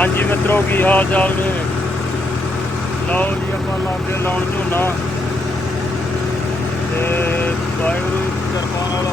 ਹਾਂਜੀ ਮਿੱਤਰੋ, ਕੀ ਹਾਲ ਚਾਲ ਨੇ? ਲਓ ਜੀ, ਆਪਾਂ ਲਾਉਂਦੇ ਲਾਉਣ ਝੋਨਾ। ਤੇ ਵਾਹਿਗੁਰੂ ਕਿਰਪਾ ਨਾਲ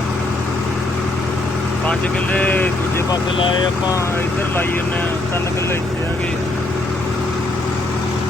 ਪੰਜ ਕਿੱਲੇ ਦੂਜੇ ਪਾਸੇ ਲਾਏ ਆਪਾਂ, ਇੱਧਰ ਲਾਈ ਜੰਨੇ ਤਿੰਨ ਕਿੱਲੇ ਇੱਥੇ ਹੈਗੇ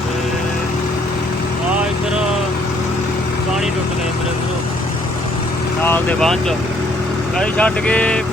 ਤੇ ਆ ਇੱਧਰ ਪਾਣੀ ਟੁੱਟ ਗਿਆ ਇੱਧਰ ਵੀਰੋ ਨਾਲ ਦੇ ਬਾਂਹ ਚ। ਕਈ ਛੱਡ ਕੇ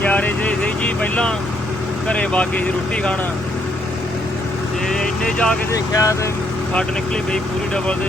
ਕਿਆਰੇ ਜੇ ਸੀ ਜੀ ਪਹਿਲਾਂ। ਘਰੇ ਬਾਕੀ ਸੀ ਰੋਟੀ ਖਾਣਾ। ਤੇ ਇੰਨੇ ਜਾ ਕੇ ਦੇਖਿਆ ਤੇ ਖੱਡ ਨਿਕਲੀ ਪਈ ਪੂਰੀ ਡਬਲ ਦੇ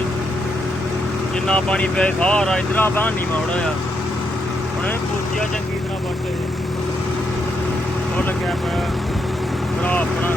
ਜਿੰਨਾ ਪਾਣੀ ਪਿਆ ਸਾਰਾ, ਇਧਰਾ ਬਾਹਰ ਨਹੀਂ ਮੋੜਾ ਆ। ਹੁਣ ਪੂਜਿਆ ਚੰਗੀ ਤਰ੍ਹਾਂ ਵੱਟੇ ਉਹ ਲੱਗਿਆ ਪਿਆ ਭਰਾ ਆਪਣਾ।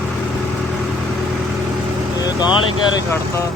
ਤੇ ਗਾਂ ਵਾਲੇ ਕਿਆਰੇ ਛੱਡਤਾ।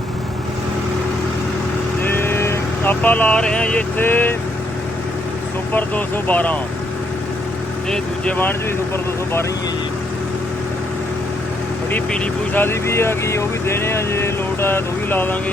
ਤੇ ਆਪਾਂ ਲਾ ਰਹੇ ਹਾਂ ਜੀ ਇੱਥੇ ਸੁਪਰ 212 ਤੇ ਦੂਜੇ ਵਾਣ 'ਚ ਵੀ ਸੁਪਰ 212 ਹੀ ਹੈ ਜੀ। ਬੜੀ ਪੀਲੀ ਪੂਛਾ ਦੀ ਵੀ ਹੈਗੀ ਉਹ ਵੀ ਦੇਣੇ ਆ, ਜੇ ਲੋਡ ਆਇਆ ਤਾਂ ਉਹ ਵੀ ਲਾ ਦਾਂਗੇ।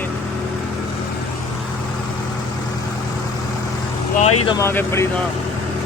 ਲਾ ਹੀ ਦਵਾਂਗੇ ਬੜੀ ਤਾਂ।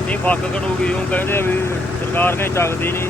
ਨਹੀਂ ਫੱਕ ਕਢੂਗੀ ਉਹ ਕਹਿੰਦੇ ਆ ਵੀ ਸਰਕਾਰ ਨੇ ਚੱਕਦੀ ਨਹੀਂ।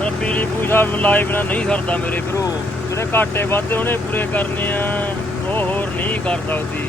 ਪਰ ਪੀਲੀ ਪੂਛਾ ਲਾਏ ਬਿਨਾ ਨਹੀਂ ਸਰਦਾ ਮੇਰੇ ਵੀਰੋ ਜਿਹੜੇ ਘਾਟੇ ਵਾਧੇ ਉਹਨੇ ਪੂਰੇ ਕਰਨੇ ਆ, ਉਹ ਹੋਰ ਨਹੀਂ ਕਰ ਸਕਦੀ।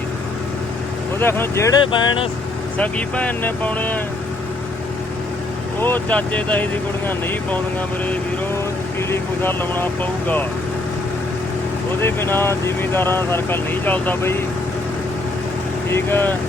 ਉਹਦੇ ਦੇਖੋ ਜਿਹੜੇ ਬੈਣ ਸਗੀ ਭੈਣ ਨੇ ਪਾਉਣੇ ਉਹ ਚਾਚੇ ਤਾਈ ਦੀ ਕੁੜੀਆਂ ਨਹੀਂ ਪਾਉਂਦੀਆਂ ਮੇਰੇ ਵੀਰੋ ਪੀਲੀ ਪੂਛਾ ਲਾਉਣਾ ਪਊਗਾ। ਉਹਦੇ ਬਿਨਾ ਜ਼ਿਮੀਂਦਾਰਾਂ ਦਾ ਸਰਕਲ ਨਹੀਂ ਚੱਲਦਾ ਬਈ। ਠੀਕ ਹੈ।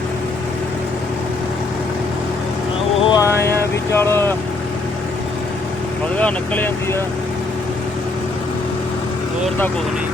ਉਹ ਆਏ ਆ ਵੀ ਚਲ ਵਧੀਆ ਨਿਕਲ ਜਾਂਦੀ ਆ। ਹੋਰ ਤਾਂ ਕੁਝ ਨਹੀਂ।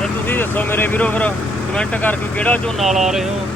ਤੇ ਤੁਸੀਂ ਦੱਸੋ ਮੇਰੇ ਵੀਰੋ ਫਿਰ ਕਮੈਂਟ ਕਰਕੇ ਕਿਹੜਾ ਝੋਨਾ ਲਾ ਰਹੇ ਹੋ?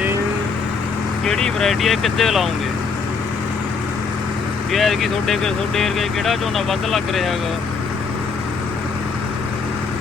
ਤੇ ਕਿਹੜੀ ਵੈਰਾਈਟੀ ਹੈ, ਕਿੱਥੇ ਲਾਉਂਗੇ ਯਾਰ ਕੀ ਤੁਹਾਡੇ ਕਿ ਤੁਹਾਡੇ ਏਰੀਏ 'ਚ ਕਿਹੜਾ ਝੋਨਾ ਵੱਧ ਲੱਗ ਰਿਹਾ ਹੈਗਾ?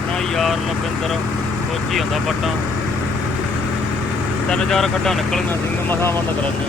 ਨਾ ਯਾਰ ਲਵਿੰਦਰ, ਸੋਚੀ ਜਾਂਦਾ ਪੱਟਾਂ। ਤਿੰਨ ਚਾਰ ਖੱਡਾਂ ਨਿਕਲੀਆਂ ਸਿੰਘ ਮਸਾਂ ਬੰਦ ਕਰਾਂਗੇ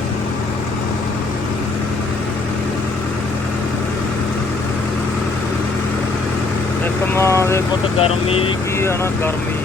ਇੱਕ ਮਾਂ ਦੇ ਪੁੱਤ ਗਰਮੀ ਕੀ ਆ ਨਾ, ਗਰਮੀ।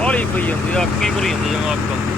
ਹੌਲੀ ਪਈ ਜਾਂਦੀ ਆ, ਅੱਕੀ ਭਰੀ ਜਾਂਦੀ ਜਮਾ ਅੱਕ।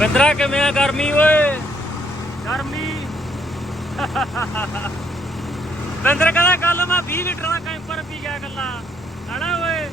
ਬਿੰਦਰਾ ਕਿਵੇਂ ਆ ਗਰਮੀ ਓਏ? ਗਰਮੀ। ਬਿੰਦਰ ਕਹਿੰਦਾ ਕੱਲ ਮੈਂ 20 ਲੀਟਰ ਦਾ ਕੈਂਪਰ ਪੀ ਗਿਆ ਕੱਲਾ ਹਣਾ ਓਏ?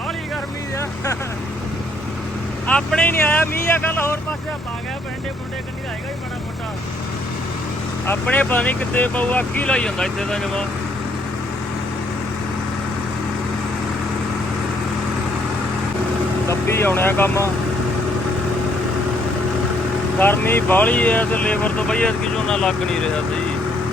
ਹੌਲੀ ਗਰਮੀ ਆ। ਆਪਣੇ ਨਹੀਂ ਆਇਆ ਮੀਂਹ ਆ ਕੱਲ ਹੋਰ ਪਾਸੇ ਆ ਗਿਆ ਪਿੰਡੇ ਪੁੰਡੇ ਕੰਨੀ ਦਾ ਹੈਗਾ ਹੀ ਬੜਾ ਮੋਟਾ। ਆਪਣੇ ਪਤਾ ਨਹੀਂ ਕਿੱਥੇ ਪਊ ਅੱਗ ਹੀ ਲਾਈ ਜਾਂਦਾ ਇੱਥੇ ਤਾਂ ਜਮਾ। ਕੱਪੀ ਆਉਣਾ ਕੰਮ। ਗਰਮੀ ਬਾਹਲੀ ਹੈ ਤੇ ਲੇਬਰ ਤੋਂ ਬਈ ਐਤਕੀ ਝੋਨਾ ਲੱਗ ਨਹੀਂ ਰਿਹਾ ਸਹੀ।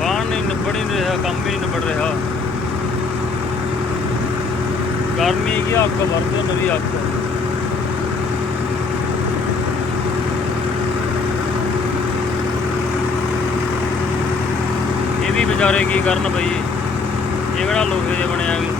ਬਾਹਰ ਨਹੀਂ ਨਿਬੜ ਹੀ ਨਹੀਂ ਰਿਹਾ, ਕੰਮ ਹੀ ਨਿਬੜ ਰਿਹਾ। ਗਰਮੀ ਕੀ ਅੱਗ ਵਰਦੇ ਨਵੀਂ ਅੱਗ। ਇਹ ਵੀ ਵਿਚਾਰੇ ਕੀ ਕਰਨ ਬਈ? ਇਹ ਕਿਹੜਾ ਲੋਹੇ ਦੇ ਬਣਿਆ ਗੇ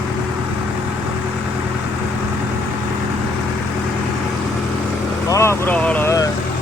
ਬੜਾ ਬੁਰਾ ਹਾਲ ਹੈ।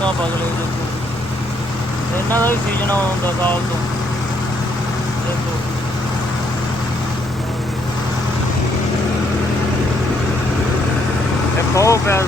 ਨਾ ਬਗਲੇ ਦੇ ਇਹਨਾਂ ਦਾ ਵੀ ਸੀਜ਼ਨ ਆਉਂਦਾ ਸਾਲ ਤੋਂ। ਦੇਖੋ। ਇਹ ਕਹੋ ਪਿਆ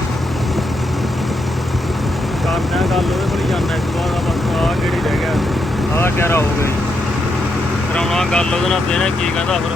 ਕਰਨਾ ਗੱਲ, ਉਹਦੇ ਕੋਲ ਹੀ ਜਾਂਦਾ ਇੱਕ ਵਾਰ ਆ ਬਸ ਆ ਕਿਹੜੀ ਰਹਿ ਗਿਆ ਆ ਕਿਹੜਾ ਹੋ ਗਿਆ ਕਰਾਉਣਾ ਗੱਲ, ਉਹਦੇ ਨਾਲ ਦੇਣਾ ਕੀ ਕਹਿੰਦਾ ਫਿਰ?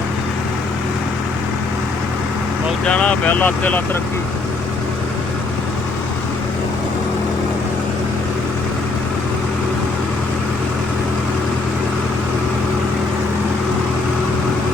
ਉਹ ਜਾਣਾ ਪਿਆ ਲੱਤ ਤੇ ਲੱਤ ਰੱਖੀ।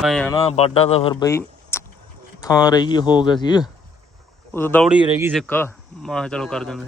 ਐ ਆ ਨਾ ਬਾਡਾ ਤਾਂ ਫਿਰ ਬਈ ਥਾਂ ਰਹੀ ਹੋ ਗਿਆ ਸੀ। ਉਹ ਦੌੜੀ ਰਹਿ ਗਈ ਸਿੱਕਾ। ਮਾਂ ਕਿਹਾ ਚਲੋ ਕਰ ਦਿੰਦੇ।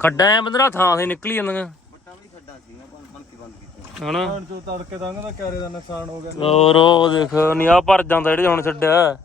ਖੱਡਾਂ ਐ ਬੰਦਰਾ ਥਾਂ ਤੇ ਨਿਕਲੀ ਜਾਂਦੀਆਂ। ਬੱਟਾ ਵੀ ਖੱਡਾ ਸੀ ਨਾ ਬਲਕੀ ਬੰਦ ਕੀਤਾ ਹਨਾ? ਹੁਣ ਜੋ ਤੜਕੇ ਤੰਗ ਦਾ ਕੈਰੇ ਦਾ ਨੁਕਸਾਨ ਹੋ ਗਿਆ। ਹੋਰ ਉਹ ਦੇਖ ਨਿਆ ਭਰ ਜਾਂਦਾ ਜਿਹੜੇ ਹੁਣ ਛੱਡਿਆ।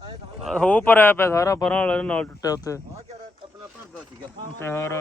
ਹੋ ਭਰਿਆ ਪਿਆ ਸਾਰਾ ਪਰਾਂ ਵਾਲੇ ਨਾਲ ਟੁੱਟਿਆ ਉੱਥੇ ਆ ਕਿਆ ਆਪਣਾ ਭਰਦਾ ਸੀਗਾ ਤੇ ਹੋਰ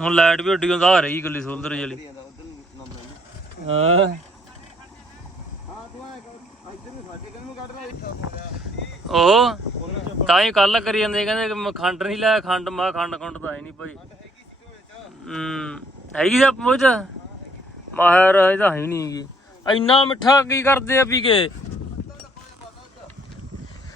ਹੁਣ ਲਾਈਟ ਵੀ ਉੱਡੀ ਆ ਰਹੀ ਗੱਲੀ ਸੋਲਦਰ ਜਲੀ ਹਾਂ? ਉਹ ਤਾਂ ਹੀ ਕੱਲ ਕਰੀ ਜਾਂਦੇ, ਕਹਿੰਦੇ ਮੈਂ ਖੰਡ ਨਹੀਂ ਲਿਆ, ਖੰਡ, ਮਾ ਖੰਡ ਖੰਡ ਤਾਂ ਹੈ ਨਹੀਂ ਭਾਈ। ਹੂੰ, ਹੈਗੀ ਜਾਂ ਪੁੱਛ ਮਾਹਰ ਇਹਦਾ ਹੈ ਨਹੀਂ ਗੀ ਇੰਨਾ ਮਿੱਠਾ ਕੀ ਕਰਦੇ ਆ ਪੀ ਕੇ?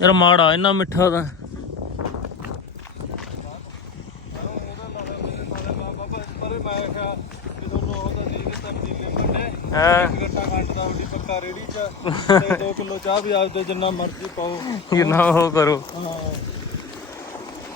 ਯਾਰ ਮਾੜਾ, ਇੰਨਾ ਮਿੱਠਾ ਤਾਂ ਪਰੇ ਮੈਂ ਕਿਹਾ ਕਿ ਤੁਹਾਨੂੰ ਉਹ ਤਾਂ ਠੀਕ ਹੈ ਤਬਦੀਲੇ ਮੰਡੇ ਹਾਂ। ਗੱਟਾ ਖੰਡ ਦਾ ਉਹਦੀ ਪੱਕਾ ਰੇੜੀ ਚ ਤੇ 2 ਕਿਲੋ ਚਾਹ ਵੀ ਆਪਦੇ ਜਿੰਨਾ ਮਰਜ਼ੀ ਪਾਓ ਕਿੰਨਾ ਉਹ ਕਰੋ। ਹਾਂ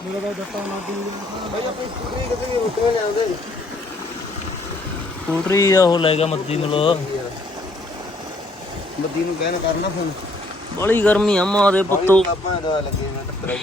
ਮੇਰਾ ਤਾਂ ਗੱਟਾ ਨਾ ਪੀ ਭਾਈ ਆਪਣੀ ਸਕੂਟਰੀ ਕਿਤੇ ਵੀ ਉੱਤੇ ਲੈ ਆਉਂਦੇ ਸਕੂਟਰੀ ਆ ਉਹ ਲੈ ਗਿਆ ਮੱਦੀ ਮਿਲੋ ਬੱਦੀ ਨੂੰ ਕਹਿਣਾ ਕਰਨਾ ਫੋਨ। ਬੜੀ ਗਰਮੀ ਆ ਮਾਂ ਦੇ ਪੁੱਤੋ। ਆਪਾਂ ਦਵਾ ਲੱਗੇ ਮੈਂ ਟੱਕਰ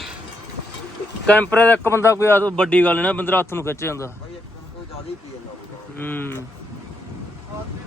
ਕੈਂਪਰੇ ਦਾ ਇੱਕ ਬੰਦਾ ਕੋਈ ਆ ਵੱਡੀ ਗੱਲ ਨਾ ਬੰਦਾ ਹੱਥ ਨੂੰ ਖਿੱਚ ਜਾਂਦਾ। ਭਾਈ ਇੱਕ ਤੋਂ ਜ਼ਿਆਦਾ ਹੀ ਪੀ ਜਾਂਦਾ। ਹੂੰ।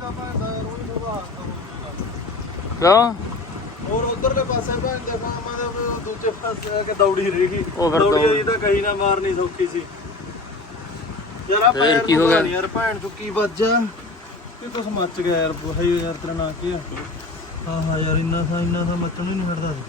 ਦਾ ਭੈਣ ਦਾ ਰੋਜ਼ ਸੁਭਾਅ ਕਿਉਂ? ਹੋਰ ਉਧਰ ਦੇ ਪਾਸੇ ਭੈਣ ਦੇ ਮਾਮਾ ਦੇ ਉਹ ਦੂਜੇ ਪਾਸੇ ਆ ਕੇ ਦੌੜੀ ਰਹੀ ਗਈ। ਉਹ ਫਿਰ ਦੌੜੀ ਹੋਈ ਤਾਂ ਕਹੀ ਨਾ ਮਾਰਨੀ ਸੌਖੀ ਸੀ। ਯਾਰ ਆ ਪੈਰ ਕੀ ਹੋ ਗਿਆ? ਯਾਰ ਭੈਣ ਚੋਂ ਕੀ ਵੱਜਾ ਕਿ ਕੁਛ ਮੱਚ ਗਿਆ ਯਾਰ ਭਾਈ ਯਾਰ ਤੇਰਾ ਨਾਂ ਕੀ ਆ? ਹਾਂ ਹਾਂ ਯਾਰ ਇੰਨਾ ਥਾ ਇੰਨਾ ਥਾ ਮੱਚਣ ਹੀ ਨਹੀਂ ਹਟਦਾ ਸੀ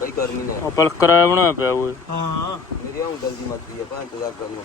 ਭਾਈ ਗਰਮੀ ਨੇ। ਆ ਪਲਕਰਾ ਬਣਾਇਆ ਪਿਆ ਓਏ ਹਾਂ। ਮੇਰੀ ਹੁਣ ਦਲਦੀ ਮੱਤੀ ਆ ਭਾਂ ਇੰਤਜ਼ਾਰ ਕਰ ਲਓ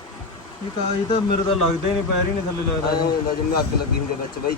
ਇਹ ਕਾ ਇਹ ਤਾਂ ਮੇਰੇ ਤਾਂ ਲੱਗਦਾ ਹੀ ਨਹੀਂ ਪੈਰ ਹੀ ਨਹੀਂ ਥੱਲੇ ਲੱਗਦਾ ਆਇਆ ਹੁੰਦਾ ਜਿਵੇਂ ਅੱਗ ਲੱਗੀ ਹੁੰਦੀ ਆ ਵਿੱਚ ਬਾਈ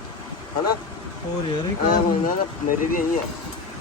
ਹਨਾ? ਹੋਰ ਯਾਰ ਇਹ ਆਇਆ ਹੁੰਦਾ ਨਾ ਮੇਰੇ ਵੀ ਇਹੀ ਆ।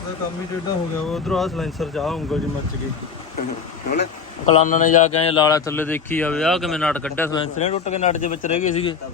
ਦਾ ਕੰਮ ਹੀ ਟੇਢਾ ਹੋ ਗਿਆ ਉਧਰੋਂ ਆ ਸਲਾਈਸਰ ਜਾ ਉਂਗਲ ਜੀ ਮੱਚ ਗਈ। ਹੁਣ ਕਲਾਨਾ ਨੇ ਜਾ ਕੇ ਐਂ ਲਾਲਾ ਥੱਲੇ ਦੇਖੀ ਜਾਵੇ। ਆ ਕਿਵੇਂ ਨਟ ਕੱਢਿਆ ਸਲੈਂਸਰੇ ਟੁੱਟ ਕੇ ਨਟ ਦੇ ਵਿੱਚ ਰਹਿ ਗਏ ਸੀਗੇ। ਤਾਂ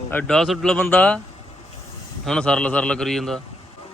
ਉਹ। ਐਡਾ ਸੁੱਟਲਾ ਬੰਦਾ। ਹੁਣ ਸਰਲ ਸਰਲ ਕਰੀ ਜਾਂਦਾ।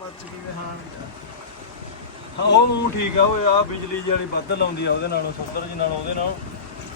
ਮੱਚ ਗਈ ਹਾਂ। ਹਾਂ ਉਹ ਮੂੰਹ ਠੀਕ ਆ ਓਏ ਆ ਬਿਜਲੀ ਜਿਹੀ ਵਾਲੀ ਵੱਧ ਲਾਉਂਦੀ ਆ ਉਹਦੇ ਨਾਲੋਂ ਸੁੰਦਰ ਜੀ ਨਾਲ ਉਹਦੇ ਨਾਲ।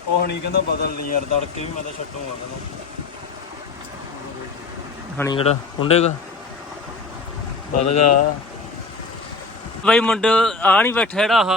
ਉਹ ਹਣੀ ਕਹਿੰਦਾ ਬਦਲ ਨਹੀਂ ਯਾਰ ਤੜਕੇ ਵੀ ਮੈਂ ਤਾਂ ਛੱਡੂਗਾ ਕਹਿੰਦਾ। ਹਣੀ ਕਿਹੜਾ? ਕੁੰਡੇਗਾ ਵਧਗਾ ਬਈ ਮੁੰਡੇ ਆ ਨਹੀਂ ਬੈਠਾ ਜਿਹੜਾ ਆਹ।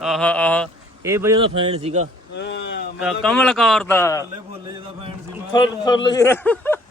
ਆਹ ਆਹ। ਇਹ ਬਈ ਉਹਦਾ ਫੈਨ ਸੀਗਾ। ਹਾਂ ਮੈਂ ਆਹ ਕਮਲਕਾਰ ਦਾ। ਥੱਲੇ ਫੁੱਲ ਜਿਹਦਾ ਫੈਨ ਸੀ ਮੈਂ ਫੁੱਲ ਫੁੱਲ ਜਿਹੜਾ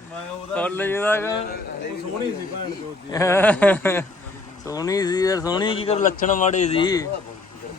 ਮੈਂ ਉਹਦਾ ਫੁੱਲ ਜਿਹਦਾ ਉਹ ਸੋਹਣੀ ਸੀ ਭੈਣ ਚੋਦੀ ਸੋਹਣੀ ਸੀ ਯਾਰ ਸੋਹਣੀ ਕੀ ਕਰ ਲੱਛਣ ਮਾੜੇ ਸੀ।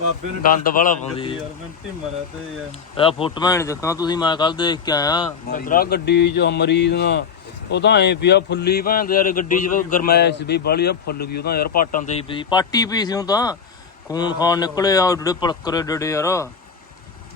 ਬਾਬੇ ਨੂੰ ਗੰਦ ਵਾਲਾ ਪਾਉਂਦੀ ਯਾਰ ਮੈਂ ਢਿਮਰਾ ਤੇ ਯਾਰ। ਇਹਦਾ ਫੋਟੋਆਂ ਨਹੀਂ ਦੇਖਣਾ ਤੁਸੀਂ ਮੈਂ ਕੱਲ ਦੇਖ ਕੇ ਆਇਆ। ਮਤਰਾ ਗੱਡੀ 'ਚ ਮਰੀਜ਼ ਨਾ ਉਹ ਤਾਂ ਐ ਪਿਆ ਫੁੱਲੀ ਭੈਣ ਦੇ ਯਾਰ ਗੱਡੀ 'ਚ ਗਰਮੈਸ਼ ਸੀ ਬਈ ਬਾਲੀ ਆ ਫੁੱਲ ਗਈ ਉਹ ਤਾਂ ਯਾਰ ਪਾਟਾਂ ਤੇ ਹੀ ਪਈ। ਪਾਟੀ ਪਈ ਸੀ ਉਹ ਤਾਂ। ਖੂਨ ਖਾਨ ਨਿਕਲੇ ਆ ਡੜੇ ਪਲਕਰੇ ਡੜੇ ਯਾਰ।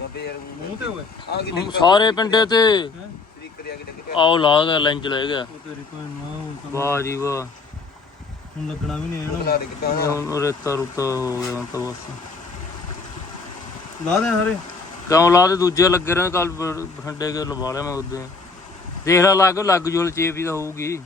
ਬਾਬੇ ਯਾਰ ਮੂੰਹ ਤੇ ਓਏ ਆ ਗਈ ਸਾਰੇ ਪਿੰਡੇ ਤੇ। ਆਓ ਲਾ ਗਿਆ ਲੈਂਚ ਲੈ ਗਿਆ। ਨੂੰ ਵਾਹ ਜੀ ਵਾਹ। ਹੁਣ ਲੱਗਣਾ ਵੀ ਨਹੀਂ ਇਹ ਹੁਣ ਰੇਤਾ ਰੁੱਤਾ ਹੋ ਗਿਆ ਹੁਣ ਤਾਂ ਬਸ। ਲਾ ਦੇ ਹਰੇ ਕਿਉਂ ਲਾ ਦੇ? ਦੂਜੇ ਲੱਗੇ ਰਹਿਣ ਕੱਲ ਬਠੰਡੇ ਕੇ ਲਵਾ ਲਿਆ ਮੈਂ ਉਦੋਂ ਦੇਖ ਲਾ ਲੱਗ ਲੱਗ ਜੁਲ ਚੇਪ ਹੀ ਤਾਂ ਹੋਊਗੀ।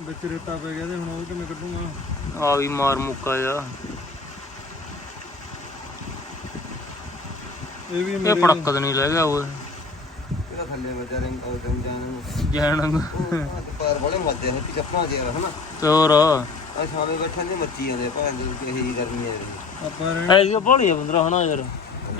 ਵਿੱਚ ਰੇਤਾ ਪੈ ਗਿਆ ਤੇ ਹੁਣ ਉਹ ਕਿਵੇਂ ਕੱਢੂਗਾ? ਆ ਵੀ ਮਾਰ ਮੁੱਕਾ ਜਾ ਇਹ ਵੀ ਇਹ ਪੜਕਦ ਨਹੀਂ ਲੈ ਗਿਆ ਓਏ ਇਹਦਾ ਥੱਲੇ ਨੂੰ ਉਹ ਜਮ ਜਾਣ ਨੂੰ ਜੈਣ ਉਹ ਹੱਥ ਪੈਰ ਬੜੇ ਮੱਦੇ ਹੱਥੀ ਚੱਪਾਂ ਜੇ ਹਨਾ? ਚੋਰ ਆ ਸ਼ਾਮੇ ਬੈਠੇ ਨੇ ਮੱਚੀ ਜਾਂਦੇ ਭਾਂ ਜੀ ਇਹੀ ਜੀ ਗਰਮੀ ਆ ਆਪਾਂ ਰਹਿਣਾ ਐਸੀ ਬੋਲੀ ਆ ਬੰਦਰਾ ਹਨਾ ਯਾਰ?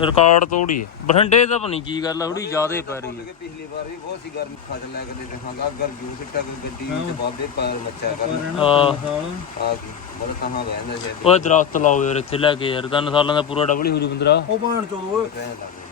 ਰਿਕਾਰਡ ਤੋੜੀ ਬਠੰਡੇ ਦਾ ਪਣੀ ਕੀ ਗੱਲ ਆ ਥੋੜੀ ਜ਼ਿਆਦੇ ਪੈ ਰਹੀ ਹੈ ਕਿ ਪਿਛਲੀ ਵਾਰ ਵੀ ਬਹੁਤ ਸੀ ਗਰਮੀ। ਖਾ ਲੈ ਕੇ ਤੇ ਹਾਂ ਅਗਰ ਜੂ ਸਿੱਟਾ ਕੋਈ ਗੱਡੀ ਵਿੱਚ ਬਾਬੇ ਪੈਰ ਮੱਚਾ ਕਰ ਰਹਿਣਾ ਆ ਸਾਲ ਆ ਗਈ ਮਤਲਬ ਕਹਾਂ ਬਹਿੰਦੇ ਸੀ ਓਏ ਦਰਖਤ ਲਾਓ ਯਾਰ ਇੱਥੇ ਲੈ ਕੇ ਯਾਰ ਤਿੰਨ ਸਾਲਾਂ ਦਾ ਪੂਰਾ ਡਬਲ ਹੀ ਹੋ ਜੂ ਬੰਦਰਾ। ਉਹ ਭਾਣ ਚੋਂ ਓਏ। ਰਹਿਣ ਲੱਗੇ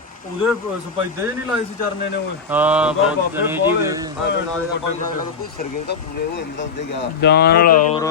ਉਹਦੇ ਸਪਾਈਦੇ ਨਹੀਂ ਲਾਈ ਸੀ ਚਰਨੇ ਨੇ ਓਏ। ਹਾਂ ਬਹੁਤ ਜਣੇ ਜੀ ਆ ਤੇ ਨਾਲੇ ਦਾ ਪਾਣੀ ਨਾਲ ਕੋਈ ਸਰਗੇ ਤਾਂ ਪੂਰੇ ਹੋ ਜਾਂਦਾ ਉੱਤੇ ਗਿਆ। ਜਾਨ ਵਾਲਾ ਹੋਰ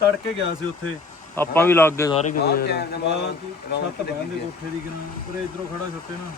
ਤੜਕੇ ਗਿਆ ਸੀ ਉੱਥੇ। ਆਪਾਂ ਵੀ ਲੱਗ ਗਏ ਸਾਰੇ ਕਿਤੇ ਯਾਰ। ਛੱਤ ਬੰਦੇ ਕੋਠੇ ਦੀ ਕਿਨਾਂ ਪਰੇ ਇਧਰੋਂ ਖੜਾ ਛੁੱਟੇ ਨਾ।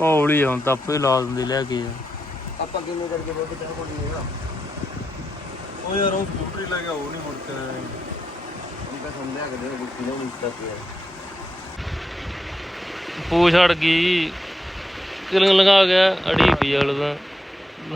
ਹੌਲੀ ਹੁਣ ਤਾਂ ਆਪੇ ਲਾ ਦਿੰਦੇ ਲੈ ਕੇ ਯਾਰ ਆਪਾਂ ਕਿੰਨੇ ਕਰਕੇ ਬੋਲ ਚਾਹ ਕੋਲ ਨਹੀਂ ਹੈਗਾ ਉਹ ਯਾਰ ਉਹ ਸਕੂਟਰੀ ਲੈ ਗਿਆ ਉਹ ਨਹੀਂ ਮੁੜ ਕੇ ਆਇਆ। ਉਹ ਤਾਂ ਸਮਝਿਆ ਕਿ ਦੇ ਬੁੱਕੀ ਨੂੰ ਨਹੀਂ ਤੱਕ ਯਾਰ। ਪੂ ਛੜ ਗਈ। ਕਿਲੰਗ ਲਗਾ ਗਿਆ ਅੜੀ ਪਈ ਅਗਲ ਦਾ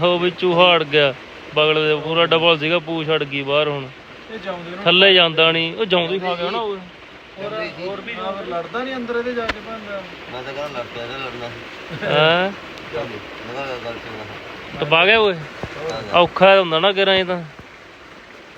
ਹੋ ਵੀ ਚੂਹਾ ਅੜ ਗਿਆ। ਬਗਲ ਦੇ ਪੂਰਾ ਡਬਲ ਸੀਗਾ ਪੂ ਛੜ ਗਈ ਬਾਹਰ ਹੁਣ। ਇਹ ਜਾਉਂਦੇ ਨਾ ਥੱਲੇ ਜਾਂਦਾ ਨਹੀਂ ਉਹ ਜਾਉਂਦਾ ਹੀ ਖਾ ਗਿਆ ਨਾ ਉਹ। ਹੋਰ ਹੋਰ ਵੀ ਹਾਂ, ਫਿਰ ਲੜਦਾ ਨਹੀਂ ਅੰਦਰ ਇਹਦੇ ਜਾ ਕੇ ਭਾਂਦਾ ਮੈਂ ਤਾਂ ਕਹਿੰਦਾ ਲੜ ਪਿਆ ਇਹਦਾ ਲੜਨਾ ਹੈ? ਗੱਲ ਚੰਗਾ ਟਪਾ ਗਿਆ ਓਏ? ਔਖਾ ਹੁੰਦਾ ਨਾ ਕਿਰਾਂ ਇਹ ਤਾਂ।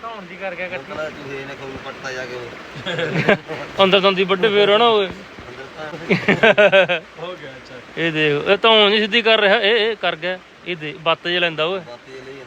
ਧੌਣ ਦੀ ਕਰ ਗਿਆ ਕਹਿੰਦਾ ਤੂੰ ਇਹ ਨਾ ਕੋਈ ਪੱਟਾ ਜਾ ਕੇ ਅੰਦਰ ਦੰਦੀ ਵੱਡੇ ਫੇਰ ਨਾ ਓਏ। ਤਾਂ ਹੋ ਗਿਆ ਅੱਛਾ ਇਹ ਦੇਖ ਇਹ ਤਾਂ ਨਹੀਂ ਸਿੱਧੀ ਕਰ ਰਿਹਾ ਇਹ ਇਹ ਕਰ ਗਿਆ। ਇਹ ਦੇ ਬੱਤ ਜੇ ਲੈਂਦਾ ਓਏ। ਬਾਤੀ ਲਈ। ਜਾਂਦਾ ਉਹ ਅੰਦਰ ਨਾ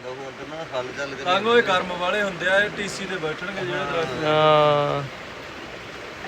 ਹੱਲ ਚੱਲ ਕੇ ਰੰਗ ਓਏ ਕਰਮ ਵਾਲੇ ਹੁੰਦੇ ਆ ਇਹ ਟੀਸੀ ਤੇ ਬੈਠਣਗੇ ਜਿਹੜੇ ਦਰਖਤ ਹਾਂ।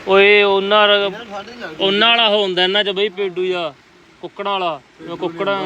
ਓਏ ਉਹਨਾਂ ਵਰਗਾ- ਸਾਡੇ ਲੱਗ ਉਹਨਾਂ ਵਾਲਾ ਉਹ ਹੁੰਦਾ ਇਹਨਾਂ ਚ ਬਈ ਪੇਡੂ ਜਾ ਕੁੱਕੜਾਂ ਵਾਲਾ। ਜਿਵੇਂ ਕੁੱਕੜਾਂ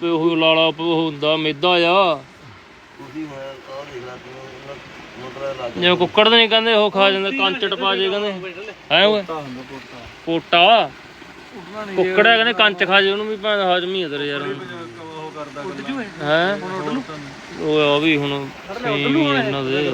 ਤੇ ਉਹ ਲਾਲਾ ਉਹ ਹੁੰਦਾ ਮੇਦਾ ਆ ਤੁਸੀਂ ਹੋਇਆ ਤਾਂ ਦੇਖ ਲਾ ਤੂੰ ਮੋਟਰ ਲੱਗ ਜਿਵੇਂ ਕੁੱਕੜ ਨਹੀਂ ਕਹਿੰਦੇ ਉਹ ਖਾ ਜਾਂਦੇ ਕੰਚ ਟਪਾ ਜੇ ਕਹਿੰਦੇ। ਹੈ ਓਏ? ਤਾਂ ਹੁੰਦਾ ਪੋਟਾ। ਕੁੱਕੜਾ ਕਹਿੰਦੇ ਕੰਚ ਖਾ ਜੇ ਉਹਨੂੰ ਵੀ ਭਾਂ ਹਜਮੀ ਤੇਰੇ ਯਾਰ। ਕਰਦਾ ਹੈ। ਆ ਵੀ ਹੁਣ ਇਹਨਾਂ ਦੇ।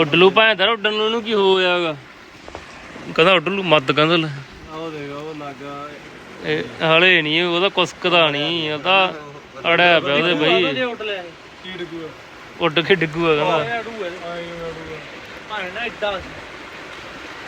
ਉੱਡ ਲੂ ਭਾਂ ਦਰ ਉੱਡਣ ਨੂੰ ਇਹਨੂੰ ਕੀ ਹੋਇਆਗਾ ਕਹਿੰਦਾ ਉੱਡਲੂ ਮੱਦ ਕਹਿੰਦਾ ਲੈ। ਆਹ ਦੇਖ ਉਹ ਲੱਗਾ। ਇਹ ਹਲੇ ਨਹੀਂ ਉਹਦਾ ਕੁਸਕਦਾ ਨਹੀਂ ਉਹ ਤਾਂ ਅੜਿਆ ਪਿਆ ਉਹਦੇ ਬਈ। ਉੱਡ ਲਿਆ ਕੀ ਡਿੱਗੂਆ ਉੱਡ ਕੇ ਡਿੱਗੂਗਾ ਕਹਿੰਦਾ। ਹੈ ਆਈ ਅੜੂਗਾ ਭਾਣੇ ਨਾ ਇਦਾਂ ਦੱਸ ਵੀ ਆ ਤੂੰ ਹੋਇਆ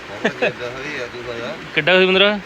ਕਿੱਡਾ ਸੀ ਬੰਦਰਾ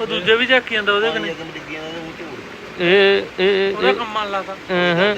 ਉਹ ਦੂਜੇ ਵੀ ਝਾਕੀ ਜਾਂਦਾ ਉਹਦੇ ਕਨੇ। ਇਹ ਇਹ ਉਹਦਾ ਇਹ। ਕੰਮ ਮੰਨ ਲਾਤਾ ਹਾਂ।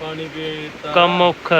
ਪਾਣੀ ਪੀਤਾ ਕੰਮ ਔਖਾ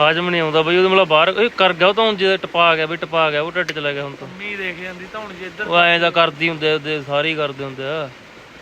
ਹਾਜਮ ਨਹੀਂ ਆਉਂਦਾ ਬਈ ਉਹਦੇ ਮਤਲਬ ਬਾਹਰ ਇਹ ਕਰ ਗਿਆ ਉਹ ਤਾਂ ਹੁਣ ਜੇ ਟਪਾ ਗਿਆ ਬਈ ਟਪਾ ਗਿਆ ਉਹ ਢੱਡ ਚ ਲੈ ਗਿਆ ਹੁਣ ਤਾਂ। ਮੀਂਹ ਦੇਖ ਜਾਂਦੀ ਤਾਂ ਹੁਣ ਜੇ ਇੱਧਰ ਉਹ ਐਂ ਦਾ ਕਰਦੀ ਹੁੰਦੇ ਉਹਦੇ ਸਾਰੇ ਹੀ ਕਰਦੇ ਹੁੰਦੇ ਆ।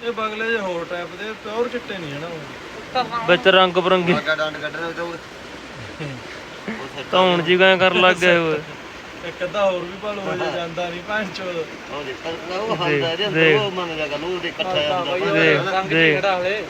ਇਹ ਬਗਲੇ ਜੇ ਹੋਰ ਟਾਈਪ ਦੇ ਪਿਓਰ ਚਿੱਟੇ ਨਹੀਂ ਹਨਾ ਵਿੱਚ ਰੰਗ ਬਰੰਗੀ ਡੰਡ ਕੱਢਣਾ ਉਹ ਤਾਂ ਜੀ ਗਏ ਕਰ ਲੱਗ ਗਏ ਓਏ। ਇੱਕ ਅੱਧਾ ਹੋਰ ਵੀ ਭਾਲੋ ਹੋ ਜੇ ਜਾਂਦਾ ਨਹੀਂ ਭੈਣ ਚੋਦ। ਉਹ ਦੇਖ ਪਰ ਉਹ ਹਲਦਾ ਅੰਦਰ ਉਹ ਮੰਨ ਜਾ ਗੱਲ ਉਹ ਦੇ ਇਕੱਠਾ ਜਾਂਦਾ ਦੇਖ ਦੇਖ।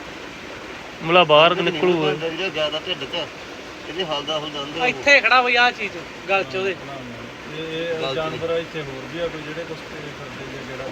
ਮਲਾ ਬਾਹਰ ਨਿਕਲੂ ਜਿਹੜਾ ਜ਼ਿਆਦਾ ਢਿੱਡ ਚ ਇਹਦੇ ਹਲਦਾ ਹੁਲਦਾ ਅੰਦਰ ਇੱਥੇ ਖੜਾ ਬਈ ਆ ਚੀਜ਼ ਗਲ ਚ ਉਹਦੇ। ਇਹ ਜਾਨਵਰ ਇੱਥੇ ਹੋਰ ਵੀ ਆ ਕੋਈ ਜਿਹੜੇ ਕੁਸਤੇ ਦੇ ਫਿਰਦੇ ਜੇ ਜਿਹੜਾ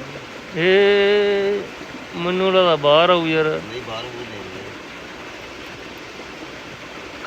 ਇਹ ਮੈਨੂੰ ਲੱਗਦਾ ਬਾਹਰ ਆਊ ਯਾਰ। ਨਹੀਂ ਬਾਹਰ ਨਹੀਂ।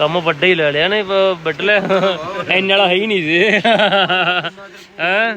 ਕੰਮ ਵੱਡਾ ਹੀ ਲੈ ਲਿਆ ਨੇ ਵੱਡ ਲਿਆ ਇੰਨੇ ਵਾਲਾ ਹੈ ਹੀ ਨਹੀਂ ਸੀ। ਹੈ?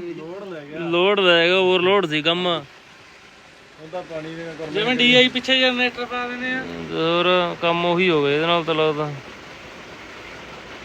ਲੈ ਗਿਆ ਲੋਡ ਲੈ ਗਿਆ ਓਵਰਲੋਡ ਸੀ ਕੰਮ। ਉਹਦਾ ਪਾਣੀ ਦੇ ਕਰ ਜਿਵੇਂ ਡੀਆਈ ਪਿੱਛੇ ਜਨਰੇਟਰ ਪਾ ਦਿੰਦੇ ਆ। ਹੋਰ ਕੰਮ ਉਹੀ ਹੋ ਗਿਆ ਇਹਦੇ ਨਾਲ ਤਾਂ ਲੱਗਦਾ।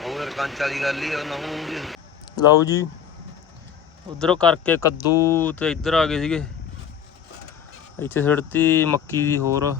ਉਹ ਯਾਰ ਕੰਚ ਵਾਲੀ ਗੱਲ ਹੀ ਉਹ ਨਾ ਹੁਣ ਲਓ ਜੀ ਉਧਰੋਂ ਕਰਕੇ ਕੱਦੂ ਤੇ ਇੱਧਰ ਆ ਗਏ ਸੀਗੇ। ਇੱਥੇ ਸਿੜਤੀ ਮੱਕੀ ਦੀ ਹੋਰ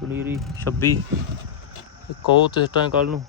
ਪਨੀਰੀ 26 ਇੱਕ ਉਹ ਤੇ ਸਿੱਟਾਂਗੇ ਕੱਲ ਨੂੰ।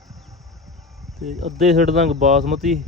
ਤੇ ਅੱਧੇ ਸਿੱਟ ਦਾਂਗੇ ਬਾਸਮਤੀ।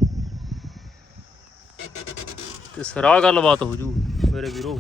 ਤੇ ਸਰਾਹ ਗੱਲਬਾਤ ਹੋ ਜੂ ਮੇਰੇ ਵੀਰੋ।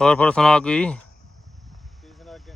ਹੋਰ ਫਿਰ ਸੁਣਾ ਕੋਈ? ਕੀ ਸੁਣਾ ਕੇ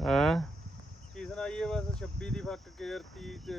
ਹੈ? ਕੀ ਸੁਣਾਈਏ ਬਸ 26 ਦੀ ਫੱਕ ਕੇਰ 30 ਤੇ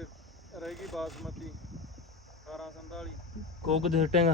ਰਹਿ ਗਈ ਬਾਸਮਤੀ 18 ਸੰਧਾ ਵਾਲੀ ਕੋਕ ਦੇ ਸਿੱਟੇਗਾ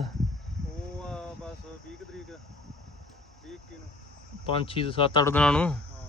ਉਹ ਆ ਬਸ 20 ਕੁ ਤਰੀਕ 20 ਇੱਕੀ ਨੂੰ। 5 6 7 8 ਦਿਨਾਂ ਨੂੰ। ਹਾਂ।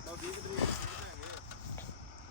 ਨਾ 20 ਕੁ ਤਰੀਕ ਨੂੰ ਭੈਣਗੇ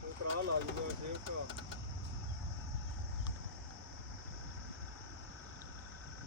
ਉਹ ਕਰਾ ਲਾ ਜੂਗਾ ਸੇਵ ਕਾ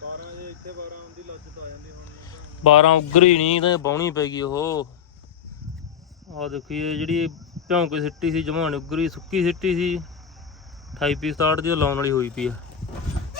12 ਜੇ ਇੱਥੇ 12 ਆਉਂਦੀ ਲੱਜਤ ਆ ਜਾਂਦੀ ਹੁਣ। 12 ਉਗਰੀ ਨਹੀਂ ਤਾਂ ਬਾਉਣੀ ਪੈ ਗਈ ਉਹ। ਆ ਦੇਖੀ ਇਹ ਜਿਹੜੀ ਭੌਂਕ ਸਿੱਟੀ ਸੀ ਜਮਾਨ ਉਗਰੀ, ਸੁੱਕੀ ਸਿੱਟੀ ਸੀ। 28 ਪੀ ਸਟਾਰਟ ਦੀ ਲਾਉਣ ਵਾਲੀ ਹੋਈ ਪਈ ਆ।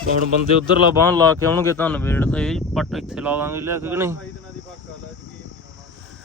ਤੇ ਹੁਣ ਬੰਦੇ ਉਧਰਲਾ ਬਾਹਨ ਲਾ ਕੇ ਆਉਣਗੇ ਤਾਂ ਨਵੇੜ ਤਾਂ ਇਹ ਪੱਟ ਇੱਥੇ ਲਾ ਦਾਂਗੇ ਲੈ ਕੇ ਕਿ ਨਹੀਂ?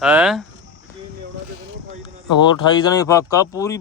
ਹੈ? ਹੋਰ 28 ਦਿਨਾਂ ਦੀ ਫਾਕਾ, ਪੂਰੀ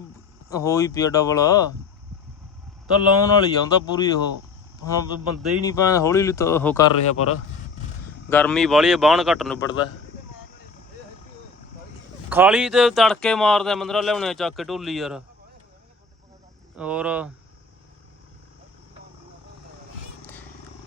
ਹੋਈ ਪਈ ਆ ਡਬਲ ਤਾਂ ਲਾਉਣ ਵਾਲੀ ਆਉਂਦਾ ਪੂਰੀ ਉਹ। ਹਾਂ ਬੰਦੇ ਹੀ ਨਹੀਂ ਪਾ ਹੌਲੀ ਹੌਲੀ ਉਹ ਕਰ ਰਿਹਾ ਪਰ। ਗਰਮੀ ਵਾਲੀ ਬਾਹਣ ਘੱਟ ਨਿਬੜਦਾ। ਖਾਲੀ ਤੇ ਤੜਕੇ ਮਾਰਦਾ ਮੰਦਰਾ ਲਿਆਉਣੇ ਚੱਕ ਕੇ ਢੋਲੀ ਯਾਰ। ਹੋਰ?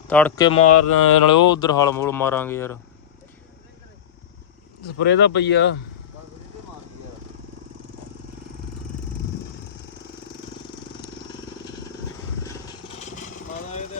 ਤੜਕੇ ਮਾਰ ਨਾਲੇ ਉਹ ਉਧਰ ਹਾਲ ਮੂਲ ਮਾਰਾਂਗੇ ਯਾਰ। ਸਪਰੇ ਦਾ ਪਈਆ ਮਾਦਾ ਇਹਦੇ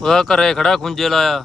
ਉਹਦਾ ਘਰੇ ਖੜਾ ਖੁੰਝੇ ਲਾਇਆ।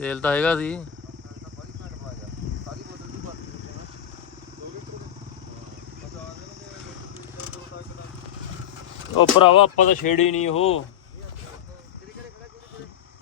ਤੇਲ ਤਾਂ ਹੈਗਾ ਸੀ। ਉਹ ਭਰਾਵਾ, ਆਪਾਂ ਤਾਂ ਛੇੜੀ ਨਹੀਂ ਉਹ।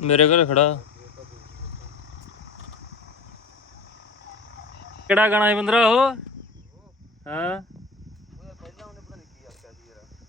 ਮੇਰੇ ਘਰੇ ਖੜਾ। ਕਿਹੜਾ ਗਾਣਾ ਹੈ ਬੰਦਰਾ ਉਹ? ਹਾਂ?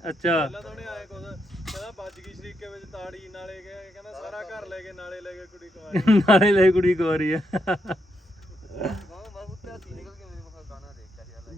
ਅੱਛਾ। ਪਹਿਲਾਂ ਤਾਂ ਉਹਨੇ ਆਏ ਕੁਝ ਕਹਿੰਦਾ ਵੱਜ ਗਈ ਸ਼ਰੀਕੇ ਵਿੱਚ ਤਾੜੀ ਨਾਲੇ ਗਿਆ ਕਹਿੰਦਾ ਸਾਰਾ ਘਰ ਲੈ ਕੇ ਨਾਲੇ ਲੈ ਕੇ ਕੁੜੀ ਕਵਾਈ ਨਾਲੇ ਲੈ ਕੁੜੀ ਕੁਆਰੀ ਆ।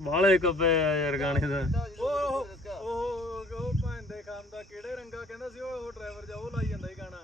ਬਾਲੇ ਕੱਪੇ ਆ ਯਾਰ ਗਾਣੇ ਦਾ। ਉਹ ਉਹ ਉਹ ਉਹ ਭੈਣ ਦੇ ਖਾਨ ਦਾ ਕਿਹੜੇ ਰੰਗਾ ਕਹਿੰਦਾ ਸੀ ਉਹ ਉਹ ਡਰਾਈਵਰ ਜਾ ਉਹ ਲਾਈ ਜਾਂਦਾ ਹੀ ਗਾਣਾ।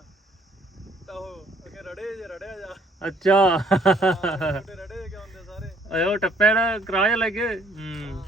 ਤਾਂ ਉਹ ਅਗੇ ਰੜੇ ਜੇ ਰੜਿਆ ਜਾ। ਅੱਛਾ। ਛੋਟੇ ਰੜੇ ਕਿਉਂ ਹੁੰਦੇ ਸਾਰੇ? ਓਏ ਉਹ ਟੱਪੇ ਨਾ ਕਿਰਾਇਆ ਲੱਗੇ ਹੂੰ।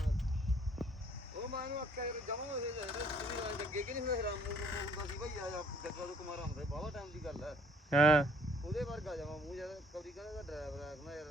ਉਹ ਮੈਂ ਨੂੰ ਆਖਿਆ ਯਾਰ ਜਮਾ ਹੋ ਜੇ ਜਿਹੜਾ ਲੱਗੇ ਕਿ ਨਹੀਂ ਫਿਰ ਰਾਮ ਨੂੰ ਹੁੰਦਾ ਸੀ ਭਾਈ ਆ ਜੱਗਾ ਤੋਂ ਕੁਮਾਰਾ ਹੁੰਦਾ ਬਾਵਾ ਟਾਈਮ ਦੀ ਗੱਲ ਹੈ ਹਾਂ। ਉਹਦੇ ਵਰਗਾ ਜਮਾ ਮੂੰਹ ਜਦ ਕਬਰੀ ਕਹਿੰਦਾ ਡਰਾਈਵਰ ਆ ਮੈਂ ਯਾਰ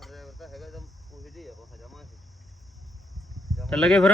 ਡਰਾਈਵਰ ਤਾਂ ਹੈਗਾ ਜਮ ਉਹ ਜਿਹੀ ਆ ਬਹੁਤ ਜਮਾ ਇਹ ਚੱਲ ਗਏ ਫਿਰ?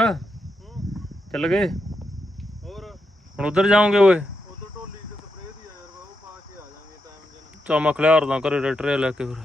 ਚੱਲ ਗਏ? ਹੋਰ? ਹੁਣ ਉਧਰ ਜਾਓਗੇ ਓਏ? ਉਧਰ ਢੋਲੀ ਤੇ ਸਪਰੇਅ ਦੀ ਆ ਯਾਰ ਉਹ ਪਾ ਕੇ ਆ ਜਾਾਂਗੇ ਟਾਈਮ ਜਨ ਚਮਕ ਲਿਆਰਦਾ ਘਰੇ ਰੈਟਰੇ ਲੈ ਕੇ ਫਿਰ।